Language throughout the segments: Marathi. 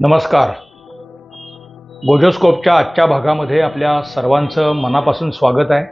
नमस्कार. गोजोस्कोपच्या आजच्या भागामध्ये आपल्या सर्वांचं मनापासून स्वागत आहे.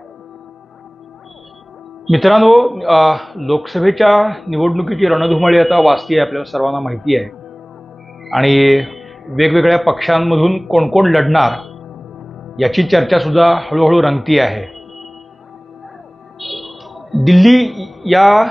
मित्रांनो लोकसभेच्या निवडणुकीची रणधुमाळी आता वाचती आहे आपल्याला सर्वांना माहिती आहे. आणि वेगवेगळ्या पक्षांमधून कोण कोण लढणार याची चर्चा सुद्धा हळूहळू रंगती आहे. दिल्ली या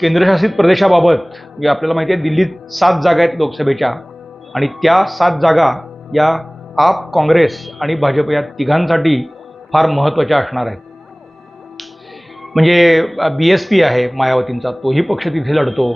केंद्रशासित प्रदेशाबाबत जे आपल्याला माहिती आहे दिल्लीत सात जागा आहेत लोकसभेच्या. आणि त्या सात जागा या आप काँग्रेस आणि भाजप या तिघांसाठी फार महत्त्वाच्या असणार आहेत. म्हणजे बी एस पी आहे मायावतींचा तोही पक्ष तिथे लढतो.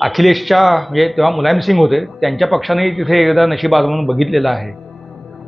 अखिलेशच्या म्हणजे तेव्हा मुलायमसिंग होते त्यांच्या पक्षाने तिथे एकदा नशीब आजमावून बघितलेलं आहे.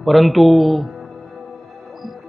परंतु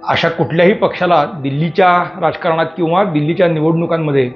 अशा कुठल्याही पक्षाला दिल्लीच्या राजकारणात किंवा दिल्लीच्या निवडणुकांमध्ये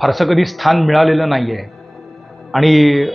फारसं कधी स्थान मिळालेलं नाही आहे आणि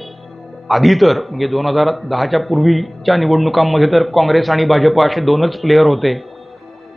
आधी तर म्हणजे दोन हजार दहाच्या पूर्वीच्या निवडणुकांमध्ये तर काँग्रेस आणि भाजप असे दोनच प्लेयर होते.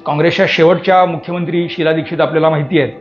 काँग्रेसच्या शेवटच्या मुख्यमंत्री शीला दीक्षित आपल्याला माहिती आहेत.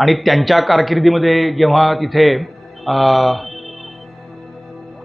आणि त्यांच्या कारकिर्दीमध्ये जेव्हा तिथे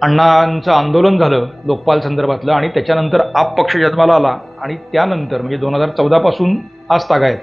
अण्णांचं आंदोलन झालं लोकपाल संदर्भातलं आणि त्याच्यानंतर आप पक्ष जन्माला आला आणि त्यानंतर म्हणजे दोन हजार चौदापासून आज ताग आहेत.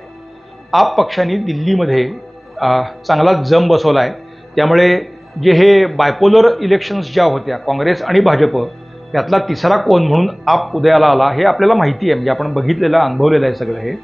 आप पक्षाने दिल्लीमध्ये चांगला जम बसवला आहे त्यामुळे जे हे बायपोलर इलेक्शन्स ज्या होत्या काँग्रेस आणि भाजप त्यातला तिसरा कोण म्हणून आप उदयाला आला हे आपल्याला माहिती आहे. म्हणजे आपण बघितलेलं अनुभवलेलं आहे सगळं हे.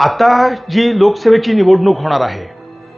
आता जी लोकसभेची निवडणूक होणार आहे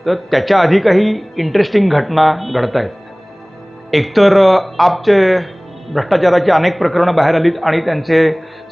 तर त्याच्या आधी काही इंटरेस्टिंग घटना घडत आहेत एकतर आपचे भ्रष्टाचाराची अनेक प्रकरणं बाहेर आलीत आणि त्यांचे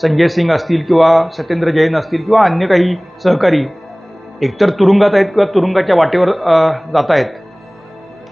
संजय सिंग असतील किंवा सत्येंद्र जैन असतील किंवा अन्य काही सहकारी एकतर तुरुंगात आहेत किंवा तुरुंगाच्या वाटेवर जात आहेत.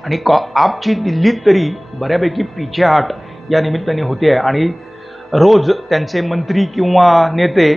आणि कॉ आपची दिल्लीत तरी बऱ्यापैकी पिछेहाट या निमित्ताने होते आहे. आणि रोज त्यांचे मंत्री किंवा नेते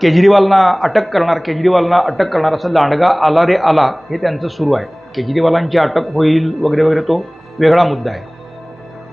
केजरीवालना अटक करणार केजरीवालना अटक करणार असं लांडगा आला रे आला हे त्यांचं सुरू आहे. केजरीवालांची अटक होईल वगैरे वगैरे तो वेगळा मुद्दा आहे.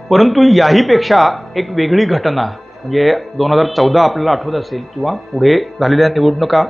परंतु याहीपेक्षा एक वेगळी घटना म्हणजे दोन हजार चौदा आपल्याला आठवत असेल किंवा पुढे झालेल्या निवडणुका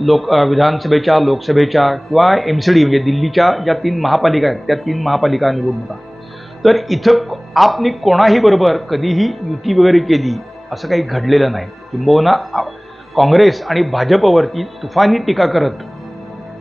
लोक विधानसभेच्या लोकसभेच्या किंवा एम सी डी म्हणजे दिल्लीच्या ज्या तीन महापालिका आहेत त्या तीन महापालिका निवडणुका. तर इथं आपनी कोणाही बरोबर कधीही युती वगैरे केली असं काही घडलेलं नाही. किंबहुना काँग्रेस आणि भाजपवरती तुफानी टीका करत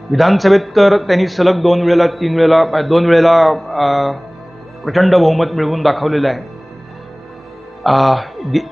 विधानसभेत तर त्यांनी सलग दोन वेळेला तीन वेळेला दोन वेळेला प्रचंड बहुमत मिळवून दाखवलेलं आहे.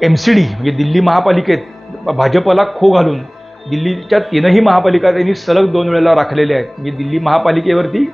एम सी डी म्हणजे दिल्ली महापालिकेत भाजपला खो घालून दिल्लीच्या तीनही महापालिका त्यांनी सलग दोन वेळेला राखलेल्या आहेत. म्हणजे दिल्ली महापालिकेवरती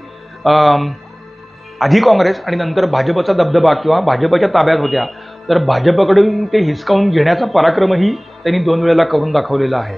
आधी काँग्रेस आणि नंतर भाजपचा दबदबा किंवा भाजपच्या ताब्यात होत्या. तर भाजपकडून ते हिसकावून घेण्याचा पराक्रमही त्यांनी दोन वेळेला करून दाखवलेला आहे.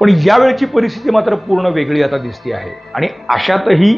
पण यावेळची परिस्थिती मात्र पूर्ण वेगळी आता दिसते आहे. आणि अशातही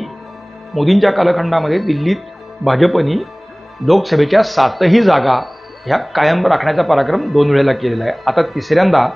मोदींच्या कालखंडामध्ये दिल्लीत भाजपनी लोकसभेच्या सातही जागा ह्या कायम राखण्याचा पराक्रम दोन वेळेला केलेला आहे. आता तिसऱ्यांदा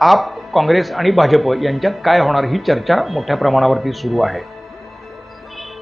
आप काँग्रेस आणि भाजप यांच्यात काय होणार ही चर्चा मोठ्या प्रमाणावरती सुरू आहे.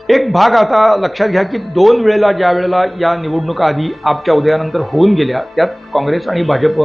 एक भाग आता लक्षात घ्या की दोन वेळेला ज्या वेळेला या निवडणुका आधी आपच्या उदयानंतर होऊन गेल्या त्यात काँग्रेस आणि भाजप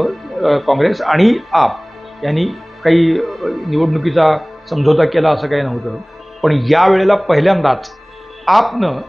काँग्रेस आणि आप यांनी काही निवडणुकीचा समझोता केला असं काही नव्हतं. पण या वेळेला पहिल्यांदाच आपनं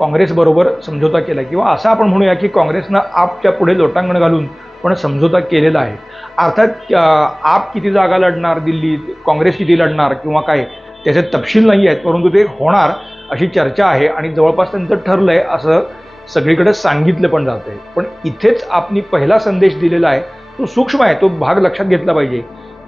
काँग्रेसबरोबर समझोता केला किंवा असं आपण म्हणूया की काँग्रेसनं आपच्या पुढे लोटांगण घालून पण समझोता केलेला आहे. अर्थात आप किती जागा लढणार दिल्लीत काँग्रेस किती लढणार किंवा काय त्याचे तपशील नाही आहेत परंतु ते होणार अशी चर्चा आहे आणि जवळपास त्यांचं ठरलं आहे असं सगळीकडे सांगितलं पण जात आहे पण इथेच आपली पहिला संदेश दिलेला आहे तो सूक्ष्म आहे तो भाग लक्षात घेतला पाहिजे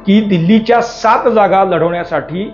की दिल्लीच्या सात जागा लढवण्यासाठी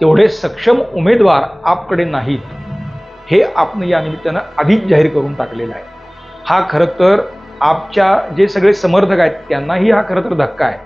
तेवढे सक्षम उमेदवार आपकडे नाहीत. हे आपण या निमित्तानं आधीच जाहीर करून टाकलेलं आहे. हा खरं तर आपच्या जे सगळे समर्थक आहेत त्यांनाही हा खरं तर धक्का आहे.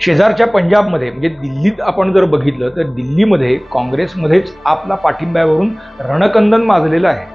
शेजारच्या पंजाबमध्ये म्हणजे दिल्लीत आपण जर बघितलं तर दिल्लीमध्ये काँग्रेसमध्येच आपला पाठिंब्यावरून रणकंदन माजलेलं आहे.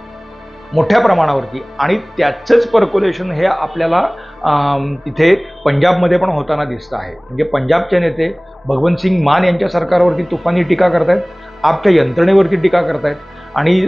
मोठ्या प्रमाणावरती. आणि त्याचंच पर्क्युलेशन हे आपल्याला तिथे पंजाबमध्ये पण होताना दिसतं आहे. म्हणजे पंजाबचे नेते भगवंत सिंग मान यांच्या सरकारवरती तुफानी टीका करतायत आपच्या यंत्रणेवरती टीका करतायत. आणि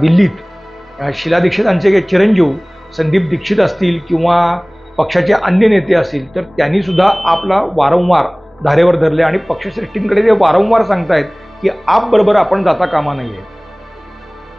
दिल्लीत शिला दीक्षितांचे चिरंजीव संदीप दीक्षित असतील किंवा पक्षाचे अन्य नेते असतील तर त्यांनीसुद्धा आपला वारंवार धारेवर धरले आणि पक्षश्रेष्ठींकडे ते वारंवार सांगतायत की आप बरोबर आपण जाता कामा नाही आहे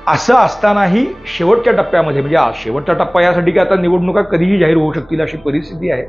असं असतानाही शेवटच्या टप्प्यामध्ये म्हणजे शेवटचा टप्पा यासाठी की आता निवडणुका कधीही जाहीर होऊ शकतील अशी परिस्थिती आहे.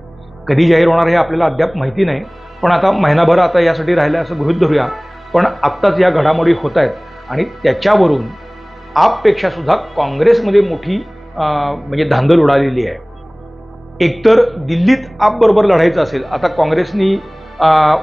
कधी जाहीर होणार हे आपल्याला अद्याप माहिती नाही. पण आता महिनाभर आता यासाठी राहिलं असं गृहित धरूया. पण आत्ताच या घडामोडी होत आहेत आणि त्याच्यावरून आपपेक्षा सुद्धा काँग्रेसमध्ये मोठी म्हणजे धांदल उडालेली आहे. एकतर दिल्लीत आपबरोबर लढायचं असेल आता काँग्रेसनी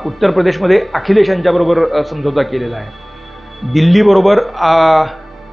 उत्तर प्रदेशमध्ये अखिलेश यांच्याबरोबर समझोता केलेला आहे. दिल्लीबरोबर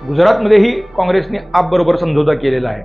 गुजरातमध्येही काँग्रेसने आपबरोबर समझोता केलेला आहे.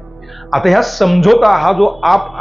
आता ह्या समझोता हा जो आप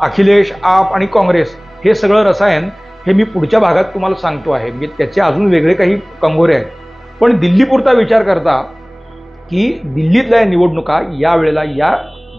अखिलेश आप आणि काँग्रेस हे सगळं रसायन हे मी पुढच्या भागात तुम्हाला सांगतो आहे. म्हणजे त्याचे अजून वेगळे काही कंगोरे आहेत. पण दिल्लीपुरता विचार करता की दिल्लीतल्या निवडणुका या वेळेला या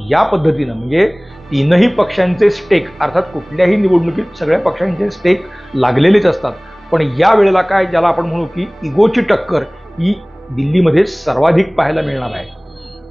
या पद्धतीनं म्हणजे तीनही पक्षांचे स्टेक अर्थात कुठल्याही निवडणुकीत सगळ्या पक्षांचे स्टेक लागलेलेच असतात. पण या वेळेला काय ज्याला आपण म्हणू की इगोची टक्कर ही दिल्लीमध्ये सर्वाधिक पाहायला मिळणार आहे.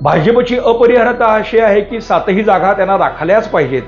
भाजपची अपरिहार्यता अशी आहे की सातही जागा त्यांना राखल्याच पाहिजेत.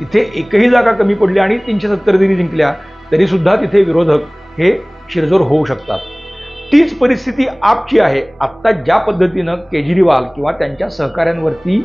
तिथे एकही जागा कमी पडली आणि तीनशे सत्तर जरी जिंकल्या तरीसुद्धा तिथे विरोधक हे शिरजोर होऊ शकतात. तीच परिस्थिती आपची आहे. आत्ता ज्या पद्धतीनं केजरीवाल किंवा त्यांच्या सहकाऱ्यांवरती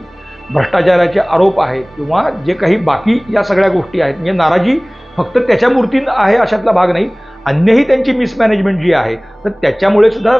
भ्रष्टाचाराचे आरोप आहेत किंवा जे काही बाकी या सगळ्या गोष्टी आहेत म्हणजे नाराजी फक्त त्याच्या मूर्तीनं आहे अशातला भाग नाही. अन्यही त्यांची मिसमॅनेजमेंट जी आहे तर त्याच्यामुळे सुद्धा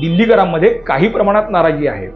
दिल्लीकरांमध्ये काही प्रमाणात नाराजी आहे.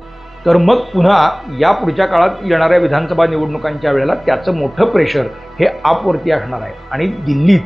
तर मग पुन्हा या पुढच्या काळात येणाऱ्या विधानसभा निवडणुकांच्या वेळेला त्याचं मोठं प्रेशर हे आपवरती असणार आहे. आणि दिल्लीत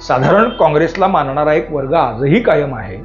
साधारण काँग्रेसला मानणारा एक वर्ग आजही कायम आहे.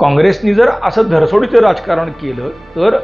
काँग्रेसनी जर असं धरसोडीचं राजकारण केलं तर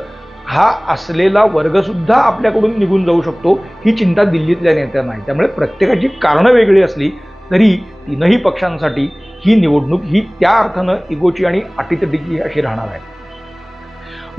हा असलेला वर्गसुद्धा आपल्याकडून निघून जाऊ शकतो ही चिंता दिल्लीतल्या नेत्यांना आहे. त्यामुळे प्रत्येकाची कारणं वेगळी असली तरी तीनही पक्षांसाठी ही निवडणूक ही त्या अर्थानं इगोची आणि अटीतटीची अशी राहणार आहे.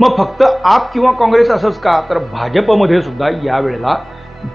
मग फक्त आप किंवा काँग्रेस असंच का? तर भाजपमध्ये सुद्धा यावेळेला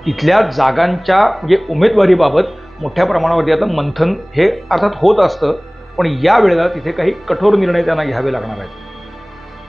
तिथल्या जागांच्या म्हणजे उमेदवारीबाबत मोठ्या प्रमाणावरती आता मंथन हे अर्थात होत असतं पण या वेळेला तिथे काही कठोर निर्णय त्यांना घ्यावे लागणार आहेत.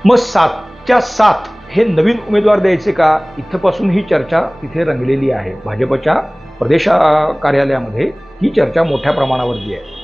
मग सातच्या सात हे नवीन उमेदवार द्यायचे का? इथंपासून ही चर्चा तिथे रंगलेली आहे. भाजपच्या प्रदेश कार्यालयामध्ये ही चर्चा मोठ्या प्रमाणावरती आहे.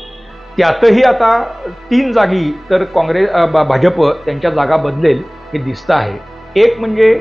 त्यातही आता तीन जागी तर काँग्रेस भाजप त्यांच्या जागा बदलेल हे दिसतं आहे. एक म्हणजे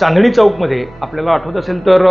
चांदणी चौकमध्ये आपल्याला आठवत असेल तर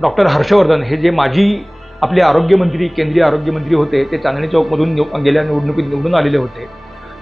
डॉक्टर हर्षवर्धन हे जे माजी आपले आरोग्यमंत्री केंद्रीय आरोग्यमंत्री होते ते चांदणी चौकमधून निव गेल्या निवडणुकीत निवडून आलेले होते.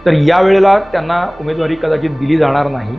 तर यावेळेला त्यांना उमेदवारी कदाचित दिली जाणार नाही.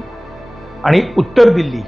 आणि उत्तर दिल्ली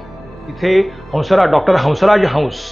तिथे हंसराज डॉक्टर हंसराज हंस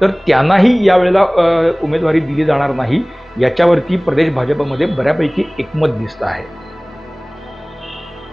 तर त्यांनाही यावेळेला उमेदवारी दिली जाणार नाही. याच्यावरती प्रदेश भाजपमध्ये बऱ्यापैकी एकमत दिसत आहे.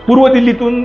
पूर्व दिल्लीतून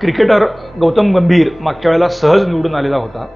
क्रिकेटर गौतम गंभीर मागच्या वेळेला सहज निवडून आलेला होता.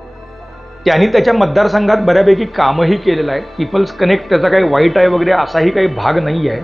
त्यांनी त्याच्या मतदारसंघात बऱ्यापैकी कामही केलेलं आहे. पीपल्स कनेक्ट त्याचा काही वाईट आहे वगैरे असाही काही भाग नाही आहे.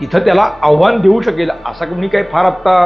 तिथं त्याला आव्हान देऊ शकेल असा कोणी काही फार आत्ता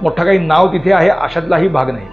मोठा काही नाव तिथे आहे अशातलाही भाग नाही.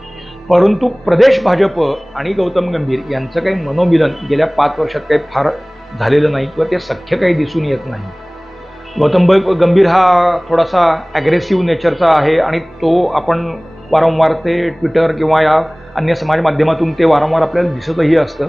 परंतु प्रदेश भाजप आणि गौतम गंभीर यांचं काही मनोमिलन गेल्या पाच वर्षात काही फार झालेलं नाही किंवा ते सख्य काही दिसून येत नाही. गौतम गंभीर हा थोडासा ॲग्रेसिव्ह नेचरचा आहे आणि तो आपण वारंवार ते ट्विटर किंवा या अन्य समाज माध्यमातून ते वारंवार आपल्याला दिसतही असतं.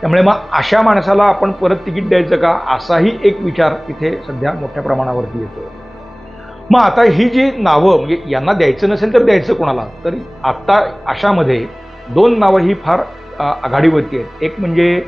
त्यामुळे मग अशा माणसाला आपण परत तिकीट द्यायचं का? असाही एक विचार तिथे सध्या मोठ्या प्रमाणावरती येतो मग आता ही जी नावं म्हणजे यांना द्यायचं नसेल तर द्यायचं कोणाला? तर आत्ता अशामध्ये दोन नावं ही फार आघाडीवरती आहेत. एक म्हणजे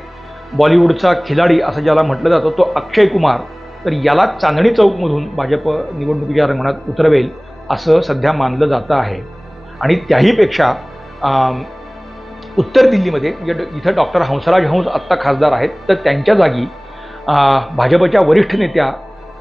बॉलिवूडचा खिलाडी असं ज्याला म्हटलं जातं तो अक्षय कुमार. तर याला चांदणी चौकमधून भाजप निवडणुकीच्या रंगणात उतरवेल असं सध्या मानलं जातं आहे. आणि त्याहीपेक्षा उत्तर दिल्लीमध्ये म्हणजे इथं डॉक्टर हंसराज हंस आत्ता खासदार आहेत तर त्यांच्या जागी भाजपच्या वरिष्ठ नेत्या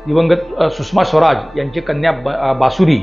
दिवंगत सुषमा स्वराज यांची कन्या ब बासुरी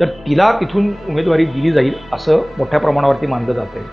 तर तिला तिथून उमेदवारी दिली जाईल असं मोठ्या प्रमाणावरती मानलं जातं आहे.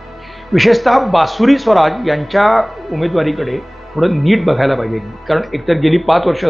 विशेषतः बासुरी स्वराज यांच्या उमेदवारीकडे थोडं नीट बघायला पाहिजे कारण एकतर गेली पाच वर्ष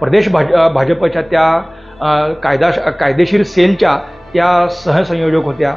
प्रदेश भाज भाजपच्या त्या कायदा कायदेशीर सेलच्या त्या सहसंयोजक होत्या.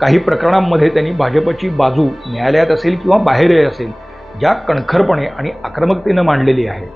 काही प्रकरणांमध्ये त्यांनी भाजपची बाजू न्यायालयात असेल किंवा बाहेरही असेल ज्या कणखरपणे आणि आक्रमकतेनं मांडलेली आहे.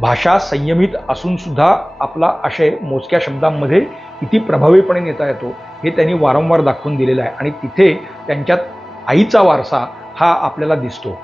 भाषा संयमित असूनसुद्धा आपला आशय मोजक्या शब्दांमध्ये किती प्रभावीपणे नेता येतो हे त्यांनी वारंवार दाखवून दिलेलं आहे आणि तिथे त्यांच्यात आईचा वारसा हा आपल्याला दिसतो.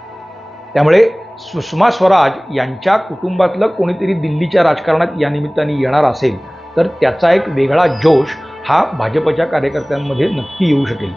त्यामुळे सुषमा स्वराज यांच्या कुटुंबातलं कोणीतरी दिल्लीच्या राजकारणात या निमित्ताने येणार असेल तर त्याचा एक वेगळा जोश हा भाजपच्या कार्यकर्त्यांमध्ये नक्की येऊ शकेल.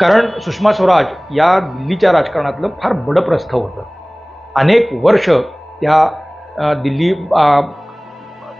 कारण सुषमा स्वराज या दिल्लीच्या राजकारणातलं फार बडप्रस्थ होतं. अनेक वर्ष त्या दिल्ली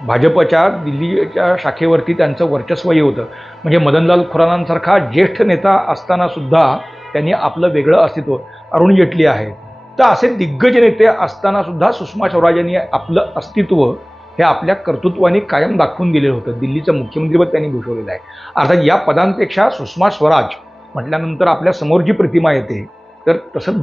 भाजपच्या दिल्लीच्या शाखेवरती त्यांचं वर्चस्वही होतं. म्हणजे मदनलाल खुरानांसारखा ज्येष्ठ नेता असतानासुद्धा त्यांनी आपलं वेगळं अस्तित्व अरुण जेटली आहे. तर असे दिग्गज नेते असतानासुद्धा सुषमा स्वराज यांनी आपलं अस्तित्व हे आपल्या कर्तृत्वाने कायम दाखवून दिलेलं होतं. दिल्लीचं मुख्यमंत्रीपद त्यांनी भूषवलेलं आहे. अर्थात या पदांपेक्षा सुषमा स्वराज म्हटल्यानंतर आपल्यासमोर जी प्रतिमा येते तर तसंच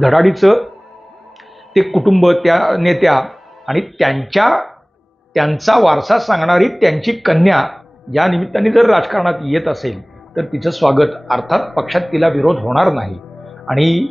धडाडीचं ते कुटुंब त्या नेत्या आणि त्यांच्या त्यांचा वारसा सांगणारी त्यांची कन्या या निमित्ताने जर राजकारणात येत असेल तर तिचं स्वागत अर्थात पक्षात तिला विरोध होणार नाही. आणि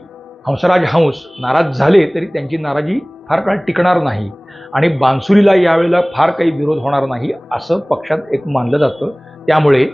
हंसराज हंस नाराज झाले तरी त्यांची नाराजी फार काळ टिकणार नाही आणि बांसुरीला यावेळेला फार काही विरोध होणार नाही असं पक्षात एक मानलं जातं. त्यामुळे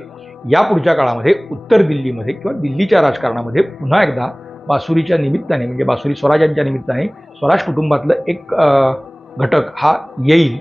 या पुढच्या काळामध्ये उत्तर दिल्लीमध्ये किंवा दिल्लीच्या राजकारणामध्ये पुन्हा एकदा बासुरीच्या निमित्ताने म्हणजे बासुरी स्वराजांच्या निमित्ताने स्वराज कुटुंबातलं एक घटक हा येईल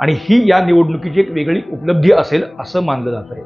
आणि ही या निवडणुकीची एक वेगळी उपलब्धी असेल असं मानलं जात आहे.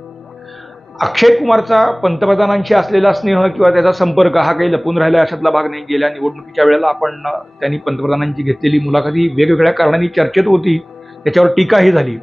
अक्षय कुमारचा पंतप्रधानांशी असलेला स्नेह किंवा त्याचा संपर्क हा काही लपून राहिला अशातला भाग नाही. गेल्या निवडणुकीच्या वेळेला आपण त्यांनी पंतप्रधानांची घेतलेली मुलाखत ही वेगवेगळ्या कारणांनी चर्चेत होती. त्याच्यावर टीकाही झाली.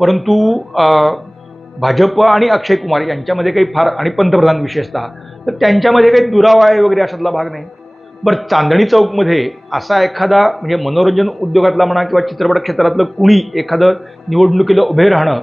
परंतु भाजप आणि अक्षय कुमार यांच्यामध्ये काही फार आणि पंतप्रधान विशेषतः तर त्यांच्यामध्ये काही दुरावा आहे वगैरे अशातला भाग नाही. बरं चांदणी चौकमध्ये असा एखादा म्हणजे मनोरंजन उद्योगातला म्हणा किंवा चित्रपट क्षेत्रातलं कुणी एखादं निवडणुकीला उभे राहणं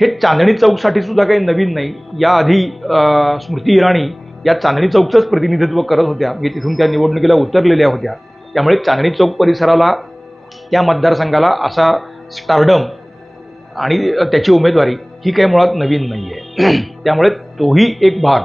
हे चांदणी चौकसाठी सुद्धा काही नवीन नाही. याआधी स्मृती इराणी या चांदणी चौकचंच प्रतिनिधित्व करत होत्या. म्हणजे तिथून त्या निवडणुकीला उतरलेल्या होत्या. त्यामुळे चांदणी चौक परिसराला त्या मतदारसंघाला असा स्टारडम आणि त्याची उमेदवारी ही काही मुळात नवीन नाही आहे त्यामुळे तोही एक भाग.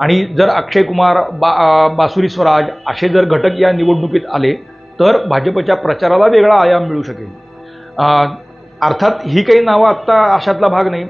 आणि जर अक्षय कुमार बा बासुरी स्वराज असे जर घटक या निवडणुकीत आले तर भाजपच्या प्रचाराला वेगळा आयाम मिळू शकेल. अर्थात ही काही नावं आत्ता अशातला भाग नाही.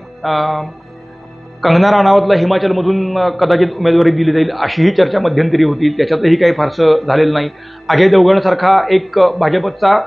कंगना राणावतला हिमाचलमधून कदाचित उमेदवारी दिली जाईल अशीही चर्चा मध्यंतरी होती. त्याच्यातही काही फारसं झालेलं नाही. अजय देवगणसारखा एक भाजपचा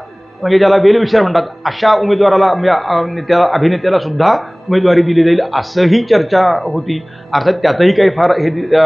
म्हणजे ज्याला वेलविचार म्हणतात अशा उमेदवाराला म्हणजे नेत्याला अभिनेत्याला सुद्धा उमेदवारी दिली जाईल असंही चर्चा होती. अर्थात त्यातही काही फार हे दि-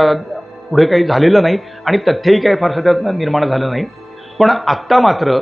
पुढे काही झालेलं नाही आणि तथ्यही काही फारसं त्यातनं निर्माण झालं नाही. पण आत्ता मात्र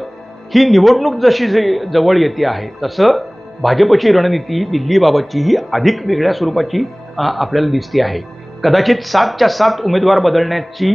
ही निवडणूक जशी जे जवळ येते आहे तसं भाजपची रणनीती दिल्लीबाबतची ही अधिक वेगळ्या स्वरूपाची आपल्याला दिसते आहे. कदाचित सातच्या सात उमेदवार बदलण्याची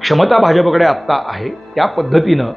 क्षमता भाजपकडे आत्ता आहे. त्या पद्धतीनं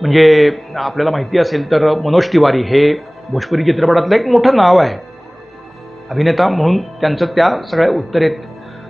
म्हणजे आपल्याला माहिती असेल तर मनोज तिवारी हे भोजपुरी चित्रपटातलं एक मोठं नाव आहे. अभिनेता म्हणून त्यांचं त्या सगळ्या उत्तरेत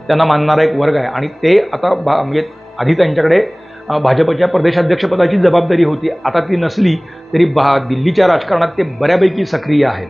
त्यांना मानणारा एक वर्ग आहे. आणि ते आता बा म्हणजे आधी त्यांच्याकडे भाजपच्या प्रदेशाध्यक्षपदाची जबाबदारी होती. आता ती नसली तरी बा दिल्लीच्या राजकारणात ते बऱ्यापैकी सक्रिय आहेत.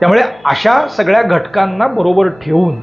त्यामुळे अशा सगळ्या घटकांना बरोबर ठेवून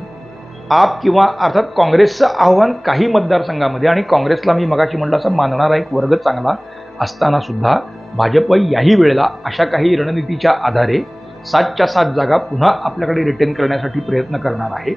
आप किंवा अर्थात काँग्रेसचं आव्हान काही मतदारसंघामध्ये आणि काँग्रेसला मी मगाशी म्हटलं असं मानणारा एक वर्ग चांगला असताना सुद्धा भाजप याही वेळेला अशा काही रणनीतीच्या आधारे सातच्या सात जागा पुन्हा आपल्याकडे रिटेन करण्यासाठी प्रयत्न करणार आहे.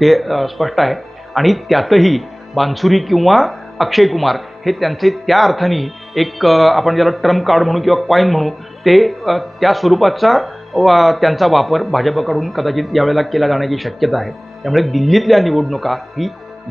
ते स्पष्ट आहे. आणि त्यातही बांसुरी किंवा अक्षय कुमार हे त्यांचे त्या अर्थाने एक आपण ज्याला ट्रम्प कार्ड म्हणू किंवा कॉईन म्हणू ते त्या स्वरूपाचा वा- त्यांचा वापर भाजपकडून कदाचित यावेळेला केला जाण्याची शक्यता आहे. त्यामुळे दिल्लीतल्या निवडणुका ही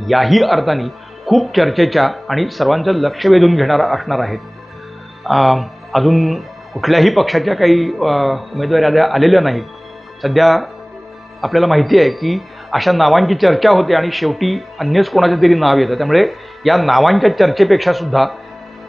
याही अर्थाने खूप चर्चेच्या आणि सर्वांचं लक्ष वेधून घेणारा असणार आहेत. अजून कुठल्याही पक्षाच्या काही अ, उमेदवारी आल्या आलेल्या नाहीत. सध्या आपल्याला माहिती आहे की अशा नावांची चर्चा होते आणि शेवटी अन्यच कोणाचं तरी नाव येतं. त्यामुळे या नावांच्या चर्चेपेक्षा सुद्धा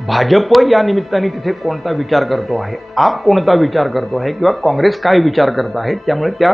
भाजप या निमित्ताने तिथे कोणता विचार करतो आहे आप कोणता विचार करतो आहे किंवा काँग्रेस काय विचार करत आहे त्यामुळे त्या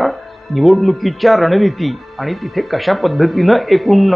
निवडणुकीच्या रणनीती आणि तिथे कशा पद्धतीनं एकूण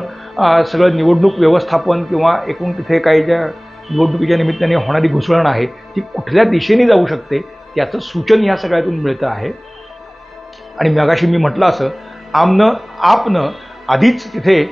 सगळं निवडणूक व्यवस्थापन किंवा एकूण तिथे काही ज्या निवडणुकीच्या निमित्ताने होणारी घुसळण आहे ती कुठल्या दिशेने जाऊ शकते याचं सूचन या सगळ्यातून मिळतं आहे. आणि मगाशी मी म्हटलं असं आमनं आपनं आधीच तिथे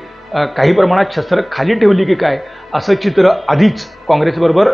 काही प्रमाणात शस्त्र खाली ठेवली की काय असं चित्र आधीच काँग्रेसबरोबर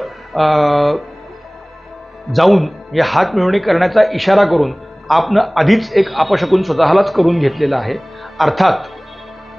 जाऊन हे हात मिळवणी करण्याचा इशारा करून आपनं आधीच एक अपशकून स्वतःलाच करून घेतलेलं आहे. अर्थात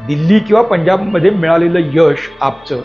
दिल्ली किंवा पंजाबमध्ये मिळालेलं यश आपचं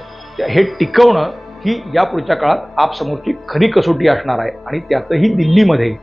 हे टिकवणं ही या पुढच्या काळात आप समोरची खरी कसोटी असणार आहे. आणि त्यातही दिल्लीमध्ये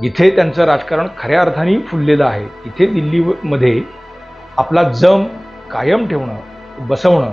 जिथे त्यांचं राजकारण खऱ्या अर्थाने फुललेलं आहे तिथे दिल्लीमध्ये आपला जम कायम ठेवणं बसवणं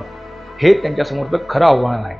हे त्यांच्यासमोरचं खरं आव्हान आहे.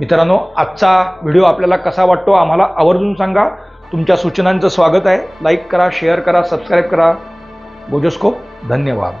मित्रांनो आजचा व्हिडिओ आपल्याला कसा वाटतो आम्हाला आवर्जून सांगा. तुमच्या सूचनांचं स्वागत आहे. लाईक करा शेअर करा सबस्क्राईब करा. गोजोस्कोप धन्यवाद.